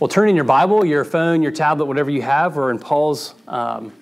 Well, turn in your Bible, your phone, your tablet, whatever you have, or in Paul's um,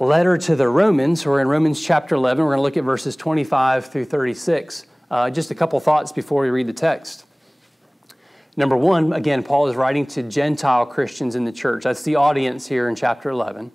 letter to the Romans. We're in Romans chapter 11. We're going to look at verses 25 through 36. Uh, just a couple thoughts before we read the text. Number one, again, Paul is writing to Gentile Christians in the church. That's the audience here in chapter 11. And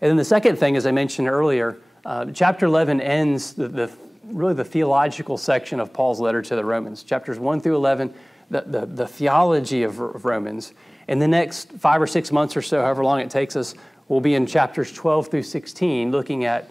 then the second thing, as I mentioned earlier, uh, chapter 11 ends the, the, really the theological section of Paul's letter to the Romans. Chapters 1 through 11, the, the, the theology of, of Romans. In the next five or six months or so, however long it takes us, we'll be in chapters 12 through 16 looking at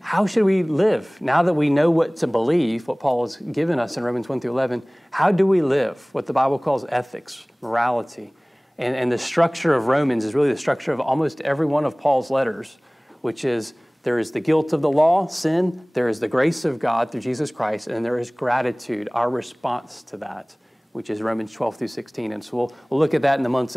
how should we live now that we know what to believe, what Paul has given us in Romans 1 through 11? How do we live? What the Bible calls ethics, morality. And, and the structure of Romans is really the structure of almost every one of Paul's letters, which is there is the guilt of the law, sin, there is the grace of God through Jesus Christ, and there is gratitude, our response to that, which is Romans 12 through 16. And so we'll, we'll look at that in the months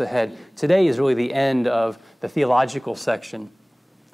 ahead. Today is really the end of the theological section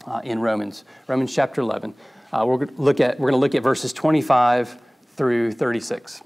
uh, in Romans, Romans chapter 11. Uh, we're going to look at we're going to look at verses 25 through 36.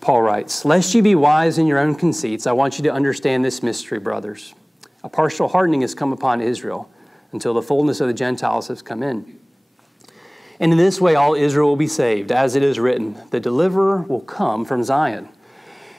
Paul writes, "Lest you be wise in your own conceits, I want you to understand this mystery, brothers. A partial hardening has come upon Israel until the fullness of the Gentiles has come in." And in this way, all Israel will be saved. As it is written, the deliverer will come from Zion.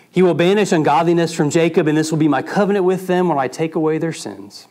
He will banish ungodliness from Jacob, and this will be my covenant with them when I take away their sins.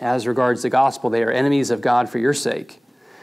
As regards the gospel, they are enemies of God for your sake.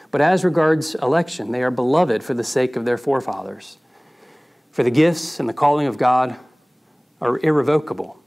But as regards election, they are beloved for the sake of their forefathers. For the gifts and the calling of God are irrevocable.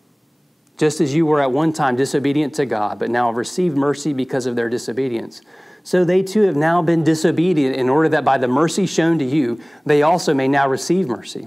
Just as you were at one time disobedient to God, but now have received mercy because of their disobedience, so they too have now been disobedient in order that by the mercy shown to you, they also may now receive mercy.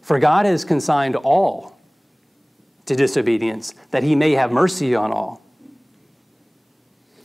For God has consigned all to disobedience, that he may have mercy on all.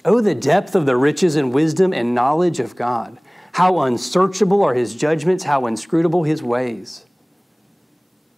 Oh, the depth of the riches and wisdom and knowledge of God. How unsearchable are his judgments, how inscrutable his ways.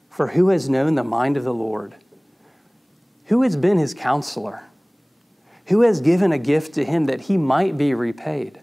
For who has known the mind of the Lord? Who has been his counselor? Who has given a gift to him that he might be repaid?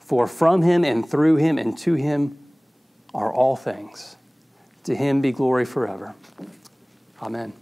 For from him and through him and to him are all things. To him be glory forever. Amen.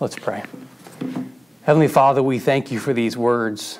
Let's pray. Heavenly Father, we thank you for these words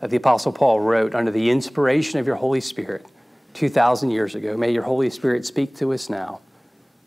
that the Apostle Paul wrote under the inspiration of your Holy Spirit 2,000 years ago. May your Holy Spirit speak to us now.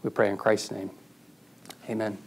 We pray in Christ's name. Amen.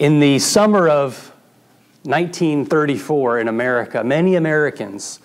In the summer of 1934 in America, many Americans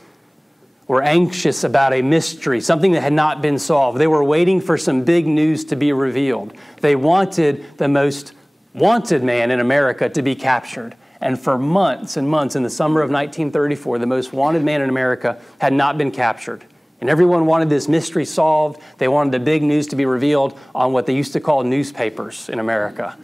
were anxious about a mystery, something that had not been solved. They were waiting for some big news to be revealed. They wanted the most wanted man in America to be captured. And for months and months in the summer of 1934, the most wanted man in America had not been captured. And everyone wanted this mystery solved. They wanted the big news to be revealed on what they used to call newspapers in America,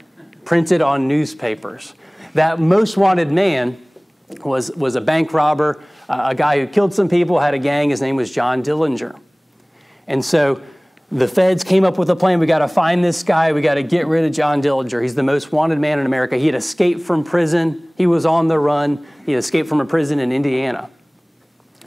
printed on newspapers. That most wanted man was, was a bank robber, uh, a guy who killed some people, had a gang. His name was John Dillinger. And so the feds came up with a plan. We got to find this guy. We got to get rid of John Dillinger. He's the most wanted man in America. He had escaped from prison. He was on the run. He had escaped from a prison in Indiana.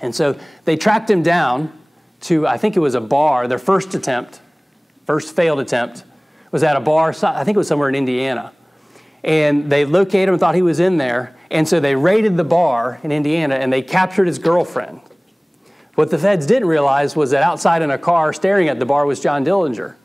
And so they tracked him down to, I think it was a bar. Their first attempt, first failed attempt, was at a bar. I think it was somewhere in Indiana. And they located him and thought he was in there. And so they raided the bar in Indiana and they captured his girlfriend. What the feds didn't realize was that outside in a car staring at the bar was John Dillinger.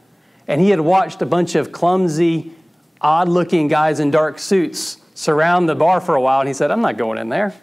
And he had watched a bunch of clumsy, odd looking guys in dark suits surround the bar for a while. And he said, I'm not going in there.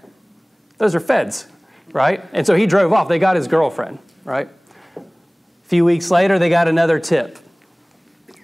Those are feds, right? And so he drove off. They got his girlfriend, right? A few weeks later, they got another tip.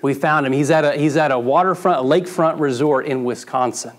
We found him. He's at a, he's at a waterfront, a lakefront resort in Wisconsin.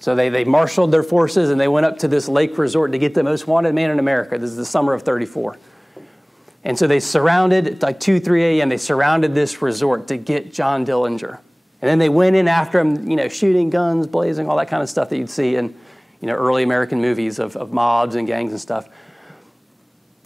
So they, they marshaled their forces and they went up to this lake resort to get the most wanted man in America. This is the summer of 34. And so they surrounded, like 2, 3 a.m., they surrounded this resort to get John Dillinger. And then they went in after him, you know, shooting guns, blazing, all that kind of stuff that you'd see in, you know, early American movies of, of mobs and gangs and stuff.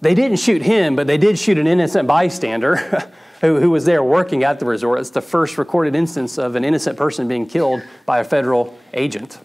They didn't shoot him, but they did shoot an innocent bystander who, who was there working at the resort. It's the first recorded instance of an innocent person being killed by a federal agent.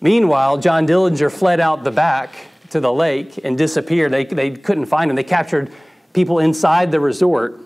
Meanwhile, John Dillinger fled out the back to the lake and disappeared. They, they couldn't find him. They captured people inside the resort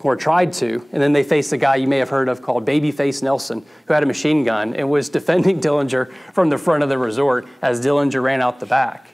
or tried to. And then they faced a guy you may have heard of called Babyface Nelson, who had a machine gun and was defending Dillinger from the front of the resort as Dillinger ran out the back.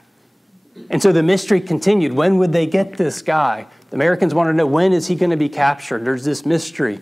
And so the mystery continued. When would they get this guy? The Americans wanted to know when is he going to be captured? There's this mystery.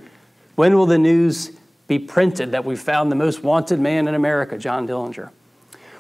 When will the news be printed that we found the most wanted man in America, John Dillinger?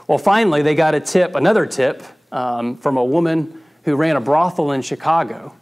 Well, finally, they got a tip, another tip, um, from a woman who ran a brothel in Chicago.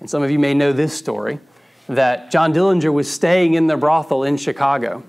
And some of you may know this story that John Dillinger was staying in the brothel in Chicago.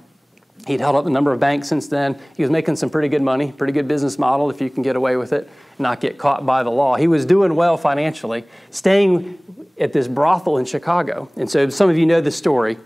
He'd held up a number of banks since then. He was making some pretty good money, pretty good business model if you can get away with it, not get caught by the law. He was doing well financially, staying at this brothel in Chicago. And so some of you know the story.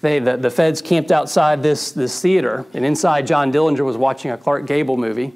They, the, the feds camped outside this, this theater, and inside John Dillinger was watching a Clark Gable movie,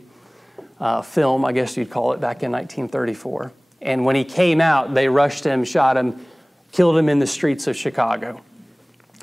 uh, film, I guess you'd call it, back in 1934. And when he came out, they rushed him, shot him, killed him in the streets of Chicago.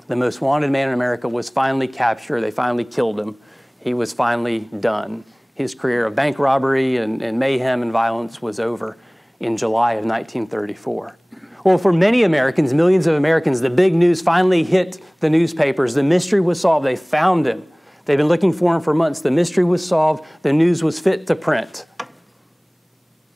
The most wanted man in America was finally captured. They finally killed him. He was finally done. His career of bank robbery and, and mayhem and violence was over in July of 1934. Well, for many Americans, millions of Americans, the big news finally hit the newspapers. The mystery was solved. They found him. They've been looking for him for months. The mystery was solved. The news was fit to print.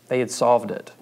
They had solved it.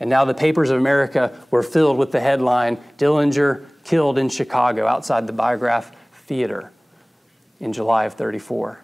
And now the papers of America were filled with the headline Dillinger killed in Chicago outside the Biograph Theater in July of 34.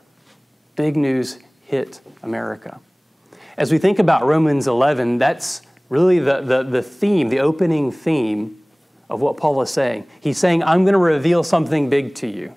Big news hit America. As we think about Romans 11, that's really the, the, the theme, the opening theme of what Paul is saying. He's saying, I'm going to reveal something big to you.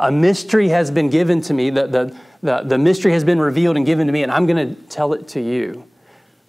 A mystery has been given to me, the, the, the, the mystery has been revealed and given to me, and I'm going to tell it to you.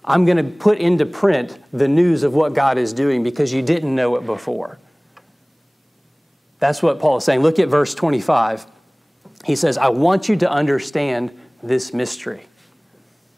I'm going to put into print the news of what God is doing because you didn't know it before. That's what Paul is saying. Look at verse 25. He says, I want you to understand this mystery.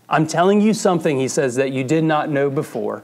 I'm telling you something, he says, that you did not know before.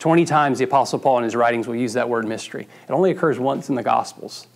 20 times the Apostle Paul in his writings will use that word mystery. It only occurs once in the Gospels.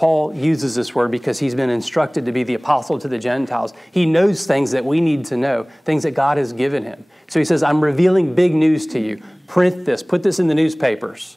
Paul uses this word because he's been instructed to be the apostle to the Gentiles. He knows things that we need to know, things that God has given him. So he says, I'm revealing big news to you. Print this, put this in the newspapers,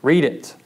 read it.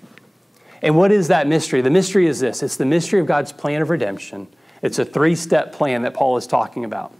And what is that mystery? The mystery is this it's the mystery of God's plan of redemption. It's a three step plan that Paul is talking about.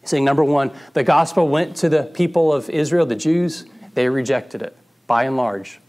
He's saying, number one, the gospel went to the people of Israel, the Jews, they rejected it by and large.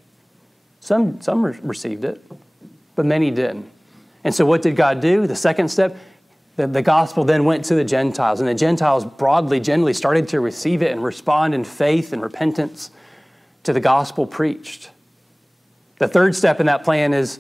Some, some received it, but many didn't. And so, what did God do? The second step, the, the gospel then went to the Gentiles, and the Gentiles broadly, generally started to receive it and respond in faith and repentance to the gospel preached. The third step in that plan is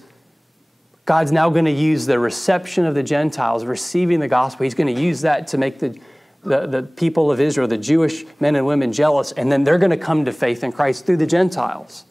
God's now going to use the reception of the Gentiles, receiving the gospel. He's going to use that to make the, the, the people of Israel, the Jewish men and women, jealous, and then they're going to come to faith in Christ through the Gentiles.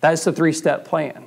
That's the three step plan.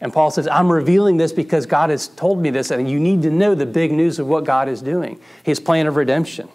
And Paul says, I'm revealing this because God has told me this, and you need to know the big news of what God is doing, his plan of redemption.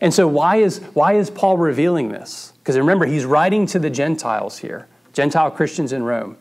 And so, why is, why is Paul revealing this? Because remember, he's writing to the Gentiles here, Gentile Christians in Rome.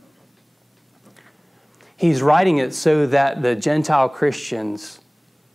He's writing it so that the Gentile Christians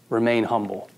remain humble.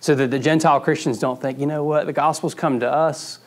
So that the Gentile Christians don't think, you know what, the gospel's come to us.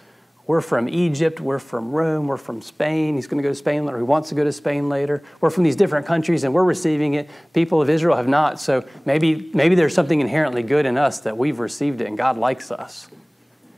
We're from Egypt, we're from Rome, we're from Spain. He's going to go to Spain later, he wants to go to Spain later. We're from these different countries and we're receiving it. People of Israel have not. So maybe, maybe there's something inherently good in us that we've received it and God likes us.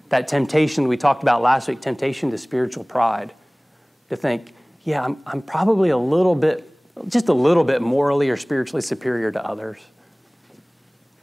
That temptation we talked about last week, temptation to spiritual pride, to think, yeah, I'm, I'm probably a little bit, just a little bit morally or spiritually superior to others.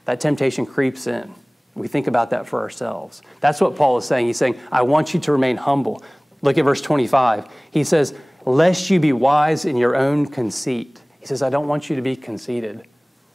That temptation creeps in. We think about that for ourselves. That's what Paul is saying. He's saying, I want you to remain humble. Look at verse 25. He says, Lest you be wise in your own conceit. He says, I don't want you to be conceited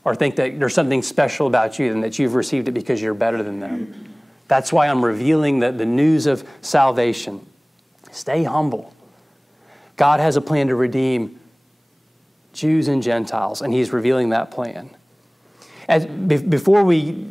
or think that there's something special about you and that you've received it because you're better than them. That's why I'm revealing the, the news of salvation. Stay humble. God has a plan to redeem Jews and Gentiles, and He's revealing that plan. As, before we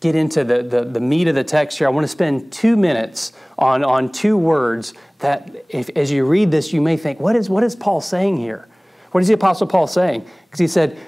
get into the, the, the, meat of the text here, I want to spend two minutes on, on two words that, if, as you read this, you may think, what is, what is Paul saying here? What is the Apostle Paul saying? Because he said,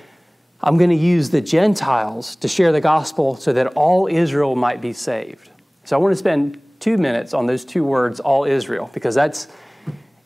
I'm going to use the Gentiles to share the gospel so that all Israel might be saved. So I want to spend two minutes on those two words, all Israel, because that's,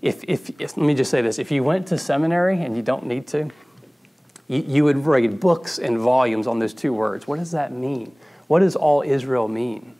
if, if, if let me just say this if you went to seminary and you don't need to, you, you would read books and volumes on those two words. What does that mean? What does all Israel mean?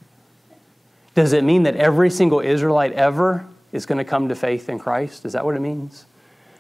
Does it mean that every single Israelite ever is going to come to faith in Christ? Is that what it means?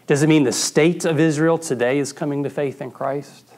Does it mean the state of Israel today is coming to faith in Christ?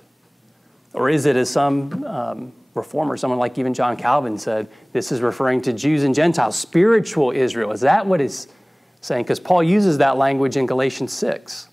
Or is it, as some um, reformer, someone like even John Calvin said, this is referring to Jews and Gentiles, spiritual Israel? Is that what it's saying? Because Paul uses that language in Galatians 6.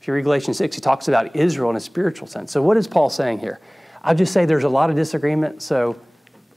If you read Galatians 6, he talks about Israel in a spiritual sense. So, what is Paul saying here? I'll just say there's a lot of disagreement, so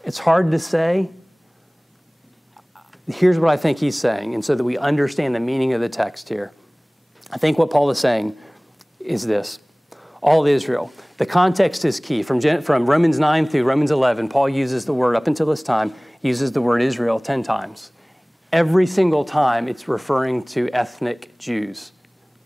it's hard to say. Here's what I think he's saying, and so that we understand the meaning of the text here. I think what Paul is saying is this all Israel. The context is key. From, from Romans 9 through Romans 11, Paul uses the word, up until this time, uses the word Israel 10 times. Every single time it's referring to ethnic Jews,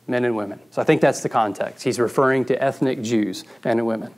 men and women. So I think that's the context. He's referring to ethnic Jews, men and women.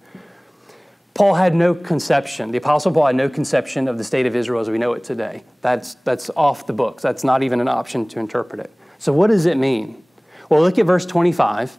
Paul had no conception, the Apostle Paul had no conception of the state of Israel as we know it today. That's, that's off the books. That's not even an option to interpret it. So, what does it mean? Well, look at verse 25.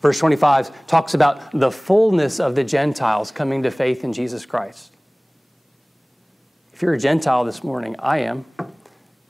Verse 25 talks about the fullness of the Gentiles coming to faith in Jesus Christ. If you're a Gentile this morning, I am.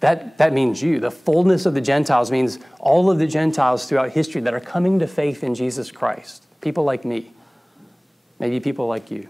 That, that means you. The fullness of the Gentiles means all of the Gentiles throughout history that are coming to faith in Jesus Christ. People like me maybe people like you.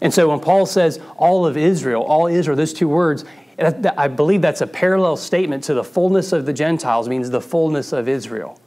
And so when Paul says all of Israel, all Israel, those two words, I believe that's a parallel statement to the fullness of the Gentiles, means the fullness of Israel,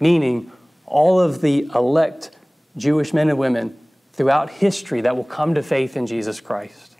meaning all of the elect Jewish men and women throughout history that will come to faith in Jesus Christ.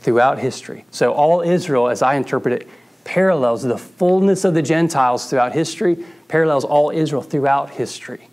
Throughout history. So, all Israel, as I interpret it, parallels the fullness of the Gentiles throughout history, parallels all Israel throughout history.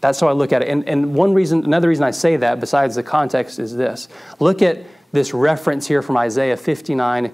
That's how I look at it. And, and one reason, another reason I say that, besides the context, is this. Look at this reference here from Isaiah 59.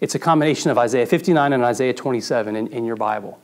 It's a combination of Isaiah 59 and Isaiah 27 in, in your Bible.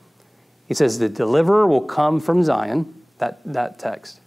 He says, The deliverer will come from Zion, that, that text.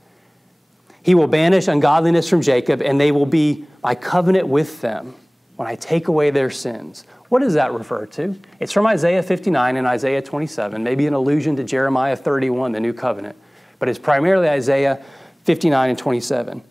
He will banish ungodliness from Jacob, and they will be my covenant with them when I take away their sins. What does that refer to? It's from Isaiah 59 and Isaiah 27, maybe an allusion to Jeremiah 31, the new covenant but it's primarily Isaiah 59 and 27.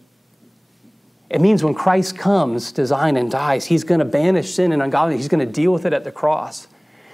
It means when Christ comes to Zion and dies, he's going to banish sin and ungodliness. He's going to deal with it at the cross.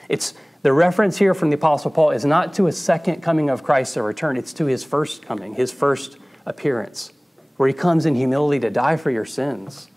It's the reference here from the Apostle Paul is not to a second coming of Christ or return, it's to his first coming, his first appearance, where he comes in humility to die for your sins,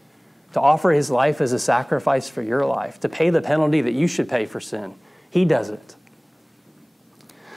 to offer his life as a sacrifice for your life, to pay the penalty that you should pay for sin. He does it.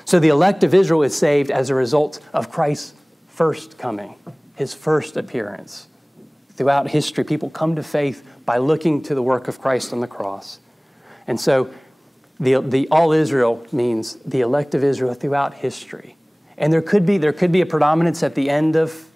So the elect of Israel is saved as a result of Christ's first coming, his first appearance. Throughout history, people come to faith by looking to the work of Christ on the cross. And so the, the all Israel means the elect of Israel throughout history. And there could be, there could be a predominance at the end of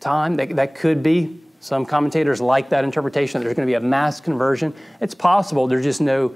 time. That, that could be. Some commentators like that interpretation. There's going to be a mass conversion. It's possible. There's just no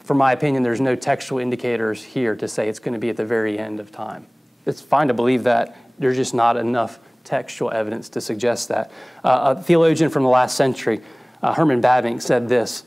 for my opinion, there's no textual indicators here to say it's going to be at the very end of time. It's fine to believe that. There's just not enough textual evidence to suggest that. Uh, a theologian from the last century, uh, Herman Bavinck, said this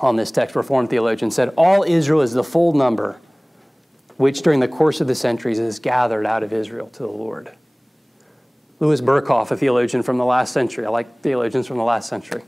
on this text, Reformed theologian, said, All Israel is the full number which during the course of the centuries is gathered out of Israel to the Lord. Louis Berkhof, a theologian from the last century, I like theologians from the last century.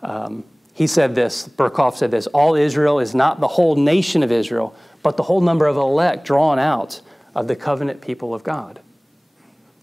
Um, he said this, Berkhof said this All Israel is not the whole nation of Israel, but the whole number of elect drawn out of the covenant people of God.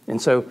And so,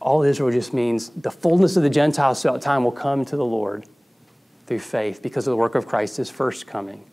all Israel just means the fullness of the Gentiles throughout time will come to the Lord through faith because of the work of Christ, his first coming.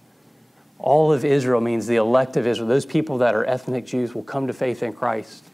All of Israel means the elect of Israel. Those people that are ethnic Jews will come to faith in Christ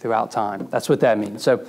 throughout time. That's what that means. So,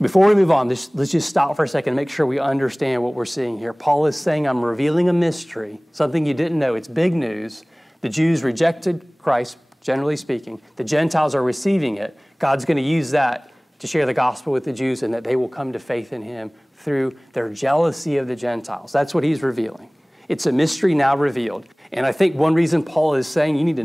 before we move on, let's just stop for a second and make sure we understand what we're seeing here. Paul is saying, I'm revealing a mystery, something you didn't know. It's big news. The Jews rejected Christ, generally speaking. The Gentiles are receiving it. God's going to use that to share the gospel with the Jews and that they will come to faith in him through their jealousy of the Gentiles. That's what he's revealing. It's a mystery now revealed. And I think one reason Paul is saying you need to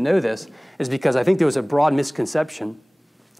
know this is because I think there was a broad misconception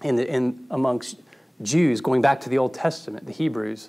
in, the, in amongst Jews going back to the Old Testament, the Hebrews,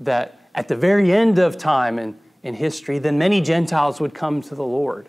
that at the very end of time and in history, then many Gentiles would come to the Lord.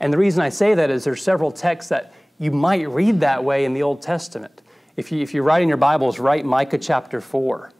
And the reason I say that is there's several texts that you might read that way in the Old Testament. If you, if you write in your Bibles, write Micah chapter 4.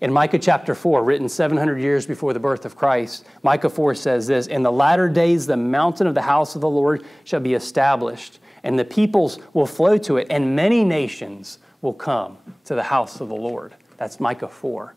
In Micah chapter 4, written 700 years before the birth of Christ, Micah 4 says this In the latter days, the mountain of the house of the Lord shall be established, and the peoples will flow to it, and many nations will come to the house of the Lord. That's Micah 4.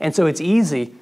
And so it's easy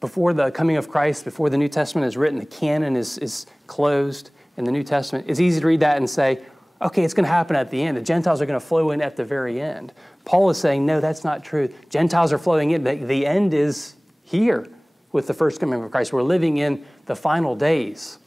before the coming of Christ, before the New Testament is written, the canon is, is closed in the New Testament, it's easy to read that and say, okay, it's going to happen at the end. The Gentiles are going to flow in at the very end. Paul is saying, no, that's not true. Gentiles are flowing in. The, the end is here with the first coming of Christ. We're living in the final days,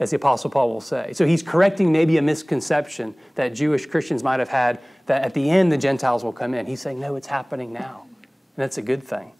as the Apostle Paul will say. So he's correcting maybe a misconception that Jewish Christians might have had that at the end the Gentiles will come in. He's saying, no, it's happening now. And that's a good thing.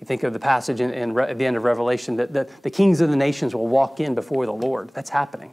You think of the passage in, in at the end of Revelation that the, the kings of the nations will walk in before the Lord. That's happening.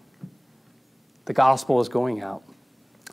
The gospel is going out.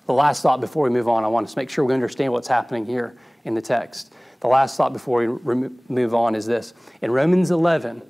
The last thought before we move on, I want to make sure we understand what's happening here in the text. The last thought before we move on is this. In Romans 11,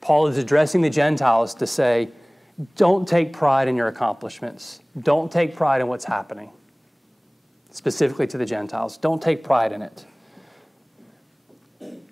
Paul is addressing the Gentiles to say, don't take pride in your accomplishments. Don't take pride in what's happening, specifically to the Gentiles. Don't take pride in it.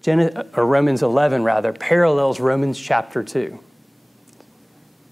or uh, Romans 11, rather, parallels Romans chapter 2.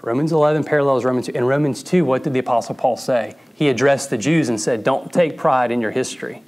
Romans 11 parallels Romans 2. In Romans 2, what did the Apostle Paul say? He addressed the Jews and said, Don't take pride in your history.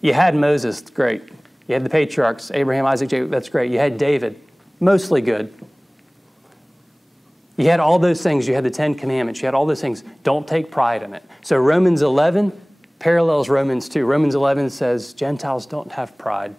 You had Moses, great. You had the patriarchs, Abraham, Isaac, Jacob, that's great. You had David, mostly good. You had all those things. You had the Ten Commandments. You had all those things. Don't take pride in it. So Romans 11 parallels Romans 2. Romans 11 says Gentiles don't have pride.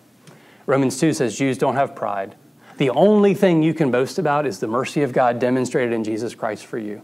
Romans 2 says Jews don't have pride. The only thing you can boast about is the mercy of God demonstrated in Jesus Christ for you.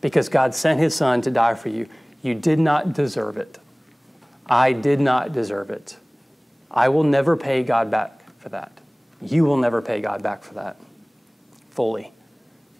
Because God sent his son to die for you. You did not deserve it. I did not deserve it. I will never pay God back for that. You will never pay God back for that fully.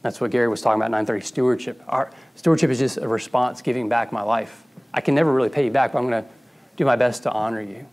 That's what Gary was talking about 930 stewardship. Our stewardship is just a response giving back my life. I can never really pay you back, but I'm going to do my best to honor you.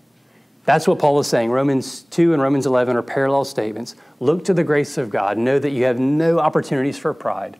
That's what Paul is saying. Romans 2 and Romans 11 are parallel statements. Look to the grace of God. Know that you have no opportunities for pride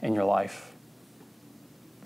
in your life.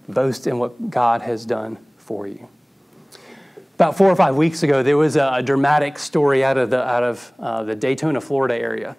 Boast in what God has done for you. About four or five weeks ago, there was a, dramatic story out of the, out of, uh, the Daytona, Florida area.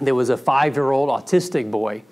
There was a five year old autistic boy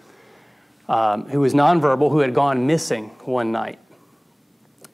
um, who was nonverbal who had gone missing one night.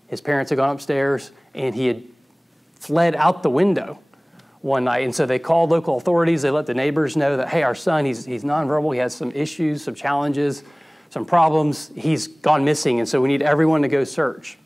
His parents had gone upstairs and he had fled out the window one night. And so they called local authorities. They let the neighbors know that, hey, our son, he's, he's nonverbal. He has some issues, some challenges, some problems. He's gone missing. And so we need everyone to go search.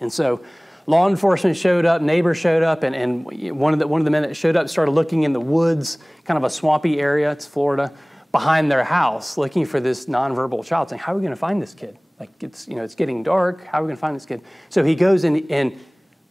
And so law enforcement showed up, neighbors showed up, and, and one, of the, one of the men that showed up started looking in the woods, kind of a swampy area, it's Florida, behind their house, looking for this nonverbal child, saying, how are we going to find this kid? Like, it's, you know, it's getting dark. How are we going to find this kid? So he goes and, and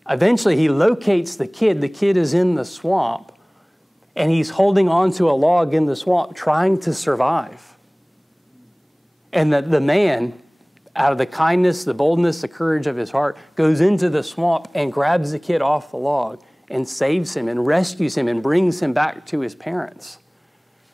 Eventually, he locates the kid. The kid is in the swamp, and he's holding onto a log in the swamp, trying to survive. And the, the man, out of the kindness, the boldness, the courage of his heart, goes into the swamp and grabs the kid off the log and saves him and rescues him and brings him back to his parents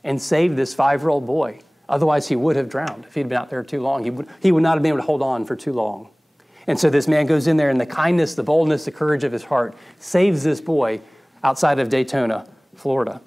and saved this five year old boy. Otherwise, he would have drowned if he'd been out there too long. He would, he would not have been able to hold on for too long. And so this man goes in there, and the kindness, the boldness, the courage of his heart saves this boy outside of Daytona, Florida.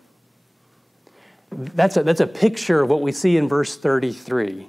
That's a, that's a picture of what we see in verse 33,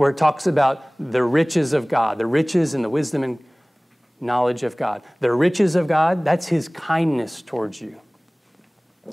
where it talks about the riches of God, the riches and the wisdom and knowledge of God. The riches of God, that's his kindness towards you.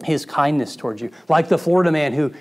His kindness towards you. Like the Florida man who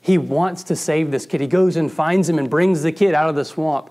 he wants to save this kid. He goes and finds him and brings the kid out of the swamp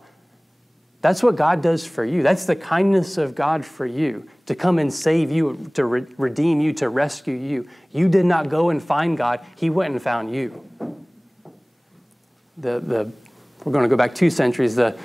that's what God does for you. That's the kindness of God for you to come and save you, to re- redeem you, to rescue you. You did not go and find God, He went and found you. The, the, we're going to go back two centuries. The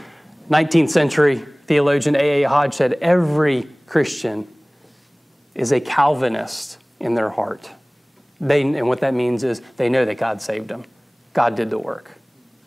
19th century theologian A.A. Hodge said every Christian is a Calvinist in their heart. They, and what that means is they know that God saved them. God did the work.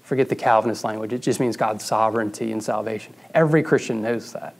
Forget the Calvinist language. It just means God's sovereignty and salvation. Every Christian knows that.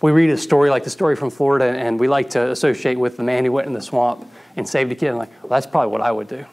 We read a story like the story from Florida, and we like to associate with the man who went in the swamp and saved a kid. I'm like, well, that's probably what I would do.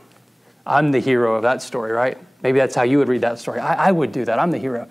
I'm the hero of that story, right? Maybe that's how you would read that story. I, I would do that. I'm the hero.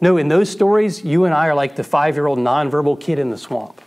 No, in those stories, you and I are like the five year old nonverbal kid in the swamp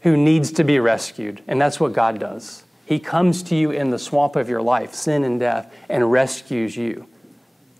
who needs to be rescued. And that's what God does. He comes to you in the swamp of your life, sin and death, and rescues you.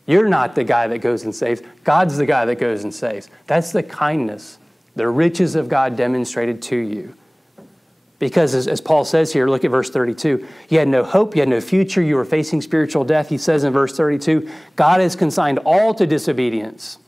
You're not the guy that goes and saves. God's the guy that goes and saves. That's the kindness, the riches of God demonstrated to you. Because as, as, Paul says here, look at verse 32. You had no hope, you had no future, you were facing spiritual death. He says in verse 32 God has consigned all to disobedience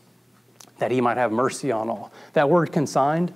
that he might have mercy on all. That word consigned,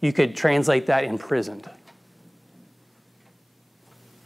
you could translate that imprisoned.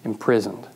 Imprisoned.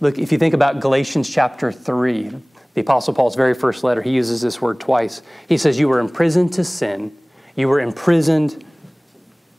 Look, if you think about Galatians chapter 3, the Apostle Paul's very first letter, he uses this word twice. He says, You were imprisoned to sin, you were imprisoned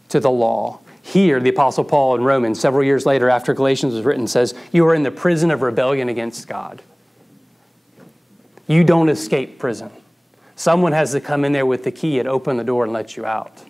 to the law. Here, the Apostle Paul in Romans, several years later after Galatians was written, says, You are in the prison of rebellion against God. You don't escape prison. Someone has to come in there with the key and open the door and let you out.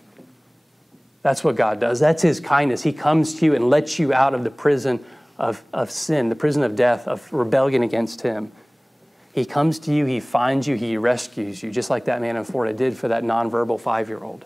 That's what God does. That's His kindness. He comes to you and lets you out of the prison of, of sin, the prison of death, of rebellion against Him. He comes to you, He finds you, He rescues you, just like that man in Florida did for that nonverbal five year old.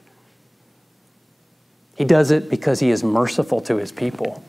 He does it because He is merciful to His people.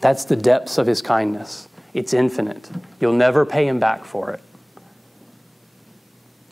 That's the depths of His kindness. It's infinite. You'll never pay Him back for it.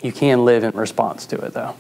You can live in response to it, though.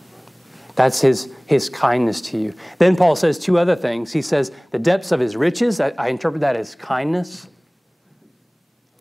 That's his, his kindness to you. Then Paul says two other things. He says, the depths of his riches, I, I interpret that as kindness.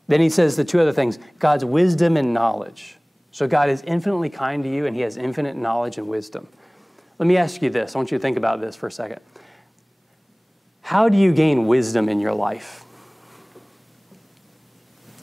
Then he says the two other things God's wisdom and knowledge. So God is infinitely kind to you, and he has infinite knowledge and wisdom. Let me ask you this. I want you to think about this for a second. How do you gain wisdom in your life?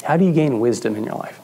How do you gain wisdom in your life?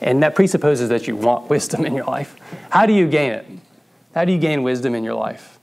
And that presupposes that you want wisdom in your life. How do you gain it? How do you gain wisdom in your life?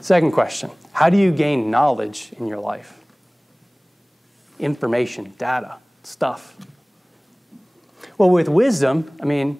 Second question How do you gain knowledge in your life? Information, data, stuff. Well, with wisdom, I mean,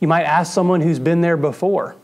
you might ask someone who's been there before.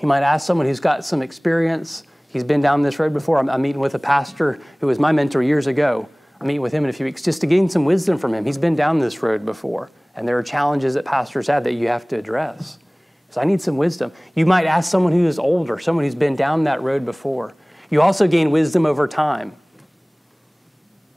You might ask someone who's got some experience. He's been down this road before. I'm, I'm meeting with a pastor who was my mentor years ago I'll meet with him in a few weeks just to gain some wisdom from him. He's been down this road before, and there are challenges that pastors have that you have to address. So I need some wisdom. You might ask someone who is older, someone who's been down that road before. You also gain wisdom over time.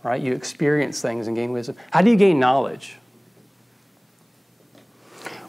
Right? You experience things and gain wisdom. How do you gain knowledge?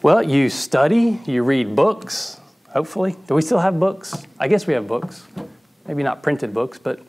Well, you study, you read books, hopefully. Do we still have books? I guess we have books. Maybe not printed books, but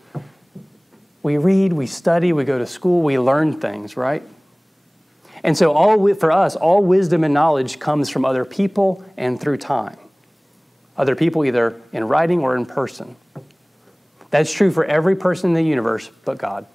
we read, we study, we go to school, we learn things, right? And so, all for us, all wisdom and knowledge comes from other people and through time. Other people, either in writing or in person. That's true for every person in the universe but God.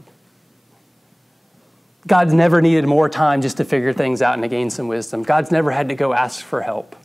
God's never needed more time just to figure things out and to gain some wisdom. God's never had to go ask for help.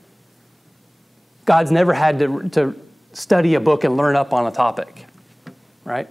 God's never had to, to study a book and learn up on a topic, right?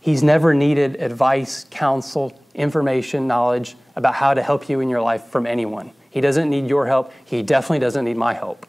He's never needed advice, counsel, information, knowledge about how to help you in your life from anyone. He doesn't need your help. He definitely doesn't need my help.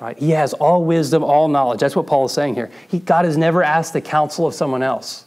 Right? He has all wisdom, all knowledge. That's what Paul is saying here. He, God has never asked the counsel of someone else.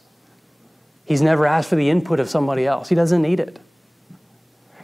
He's never asked for the input of somebody else. He doesn't need it.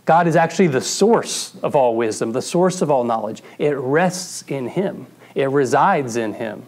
God is actually the source of all wisdom, the source of all knowledge. It rests in Him, it resides in Him.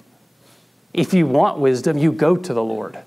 If you want wisdom, you go to the Lord.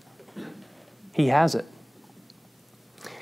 He has it.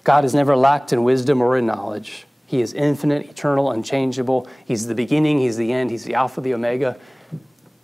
God has never lacked in wisdom or in knowledge. He is infinite, eternal, unchangeable. He's the beginning, He's the end, He's the Alpha, the Omega.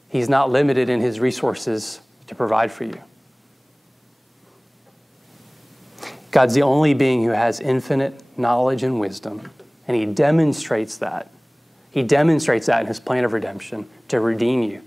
He's not limited in His resources to provide for you. God's the only being who has infinite knowledge and wisdom, and He demonstrates that. He demonstrates that in His plan of redemption to redeem you,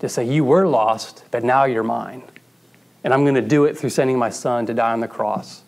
to say, You were lost, but now you're mine. And I'm going to do it through sending my son to die on the cross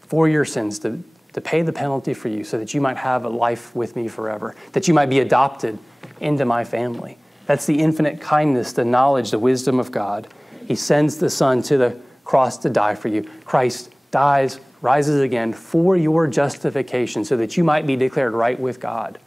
for your sins, to, to pay the penalty for you, so that you might have a life with me forever, that you might be adopted into my family. That's the infinite kindness, the knowledge, the wisdom of God. He sends the Son to the cross to die for you. Christ dies, rises again for your justification so that you might be declared right with God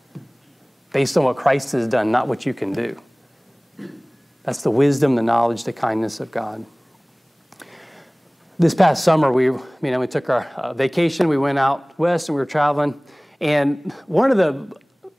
based on what Christ has done, not what you can do. That's the wisdom, the knowledge, the kindness of God. This past summer, we, you know, we took our uh, vacation. We went out west and we were traveling. And one of the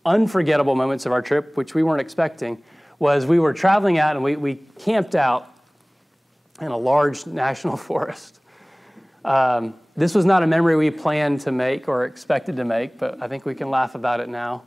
unforgettable moments of our trip, which we weren't expecting, was we were traveling out and we, we camped out in a large national forest. Um, this was not a memory we planned to make or expected to make, but I think we can laugh about it now.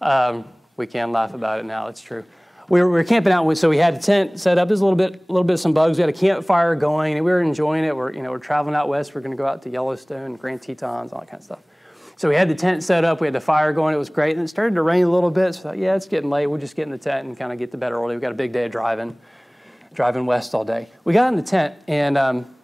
Um, we can laugh about it now, it's true. We were, we were camping out, so we had a tent set up. There's a little bit, a little bit of some bugs. We had a campfire going, and we were enjoying it. We're, you know, we're traveling out west. We're going to go out to Yellowstone, Grand Tetons, all that kind of stuff. So we had the tent set up. We had the fire going. It was great. And it started to rain a little bit. So thought, yeah, it's getting late. We'll just get in the tent and kind of get to bed early. We've got a big day of driving, driving west all day. We got in the tent, and um,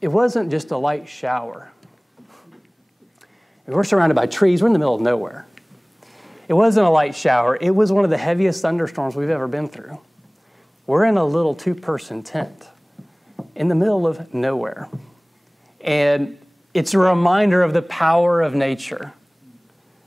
it wasn't just a light shower. We're surrounded by trees. We're in the middle of nowhere. It wasn't a light shower, it was one of the heaviest thunderstorms we've ever been through. We're in a little two person tent in the middle of nowhere. And it's a reminder of the power of nature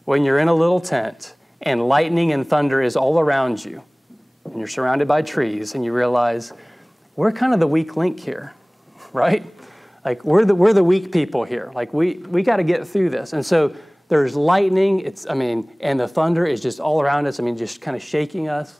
when you're in a little tent and lightning and thunder is all around you and you're surrounded by trees and you realize we're kind of the weak link here, right? Like we're the, we're the weak people here. Like we, we got to get through this. And so there's lightning, it's, I mean, and the thunder is just all around us, I mean, just kind of shaking us.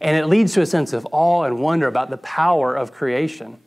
And it leads to a sense of awe and wonder about the power of creation.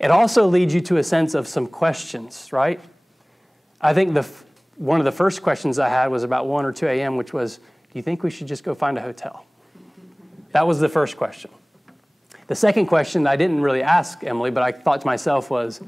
It also leads you to a sense of some questions, right? I think the, one of the first questions I had was about 1 or 2 a.m., which was, Do you think we should just go find a hotel? That was the first question. The second question I didn't really ask Emily, but I thought to myself was,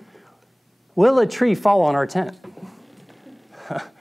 Will a tree fall on our tent?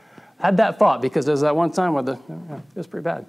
had that thought because there's that one time where the, it was pretty bad.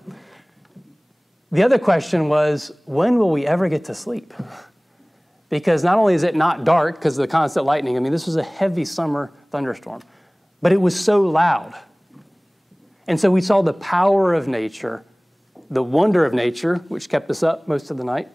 The other question was, when will we ever get to sleep? Because not only is it not dark because of the constant lightning, I mean, this was a heavy summer thunderstorm, but it was so loud. And so we saw the power of nature, the wonder of nature, which kept us up most of the night,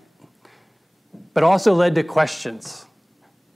but also led to questions.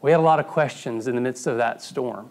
We had a lot of questions in the midst of that storm.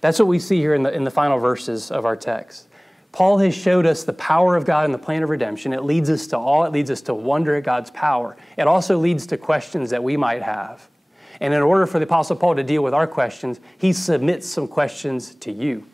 That's what we see here in the, in the final verses of our text. Paul has showed us the power of God and the plan of redemption. It leads us to all, it leads us to wonder at God's power. It also leads to questions that we might have. And in order for the Apostle Paul to deal with our questions, he submits some questions to you,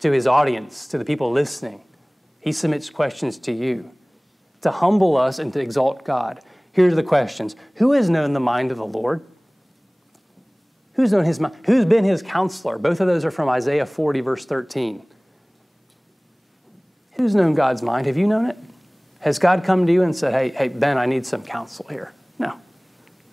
to his audience, to the people listening. He submits questions to you to humble us and to exalt God. Here are the questions Who has known the mind of the Lord? Who's known his mind? Who's been his counselor? Both of those are from Isaiah 40, verse 13. Who's known God's mind? Have you known it? Has God come to you and said, hey, hey, Ben, I need some counsel here? No.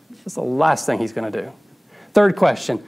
That's the last thing he's going to do. Third question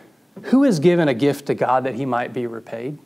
Who has given a gift to God that he might be repaid?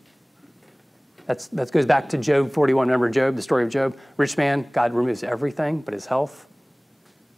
That's, that goes back to Job 41. Remember Job, the story of Job? Rich man, God removes everything but his health.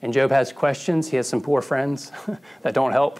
And Job has questions. He has some poor friends that don't help.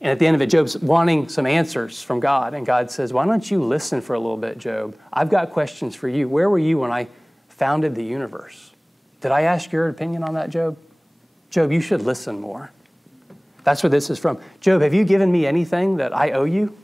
And at the end of it, Job's wanting some answers from God. And God says, Why don't you listen for a little bit, Job? I've got questions for you. Where were you when I founded the universe? Did I ask your opinion on that, Job? Job, you should listen more. That's where this is from. Job, have you given me anything that I owe you?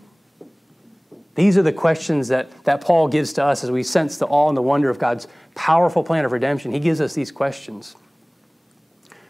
These are the questions that, that Paul gives to us as we sense the awe and the wonder of God's powerful plan of redemption. He gives us these questions.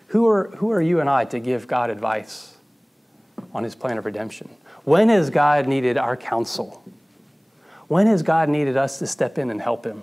Who are, who are you and I to give God advice? on his plan of redemption? When has God needed our counsel? When has God needed us to step in and help him?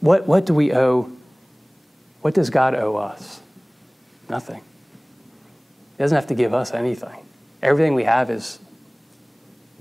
What, what do we owe? What does God owe us? Nothing. He doesn't have to give us anything. Everything we have is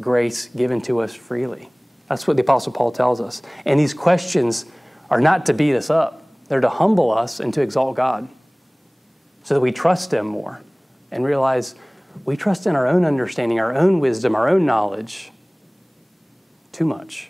grace given to us freely. That's what the Apostle Paul tells us. And these questions are not to beat us up, they're to humble us and to exalt God so that we trust Him more and realize we trust in our own understanding, our own wisdom, our own knowledge too much.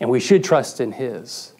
And we should trust in His.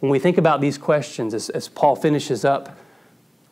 When we think about these questions, as, as Paul finishes up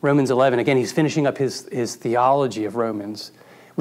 Romans 11, again, he's finishing up his, his theology of Romans.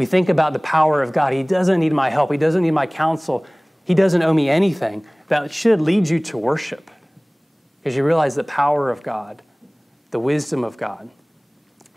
We think about the power of God. He doesn't need my help, He doesn't need my counsel. He doesn't owe me anything. That should lead you to worship because you realize the power of God, the wisdom of God.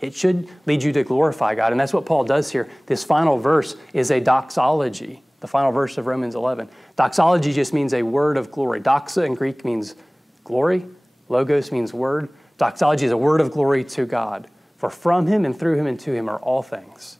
It should lead you to glorify God. And that's what Paul does here. This final verse is a doxology, the final verse of Romans 11. Doxology just means a word of glory. Doxa in Greek means glory, logos means word. Doxology is a word of glory to God. For from him and through him and to him are all things.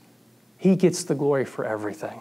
He gets the glory for everything.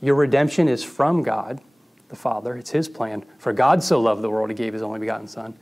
Your redemption is from God, the Father. It's his plan. For God so loved the world, he gave his only begotten Son.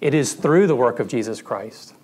It is through the work of Jesus Christ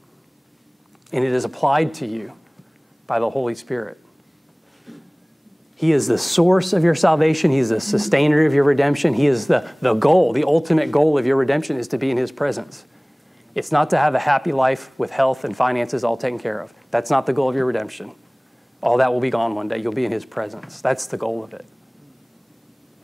and it is applied to you by the Holy Spirit. He is the source of your salvation. He is the sustainer of your redemption. He is the, the goal, the ultimate goal of your redemption is to be in His presence. It's not to have a happy life with health and finances all taken care of. That's not the goal of your redemption. All that will be gone one day. You'll be in His presence. That's the goal of it.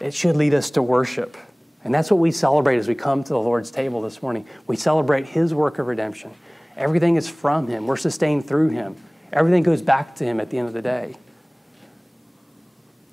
It should lead us to worship. And that's what we celebrate as we come to the Lord's table this morning. We celebrate His work of redemption. Everything is from Him. We're sustained through Him. Everything goes back to Him at the end of the day.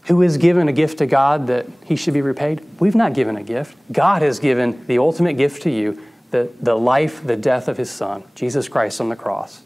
Who has given a gift to God that He should be repaid? We've not given a gift. God has given the ultimate gift to you the, the life, the death of His Son, Jesus Christ on the cross.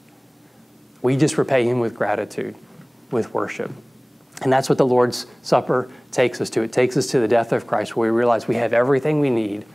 We just repay Him with gratitude, with worship. And that's what the Lord's Supper takes us to. It takes us to the death of Christ, where we realize we have everything we need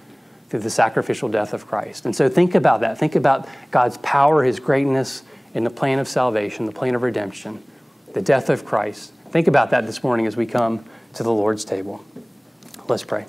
through the sacrificial death of Christ. And so think about that. Think about God's power, His greatness in the plan of salvation, the plan of redemption, the death of Christ. Think about that this morning as we come to the Lord's table. Let's pray.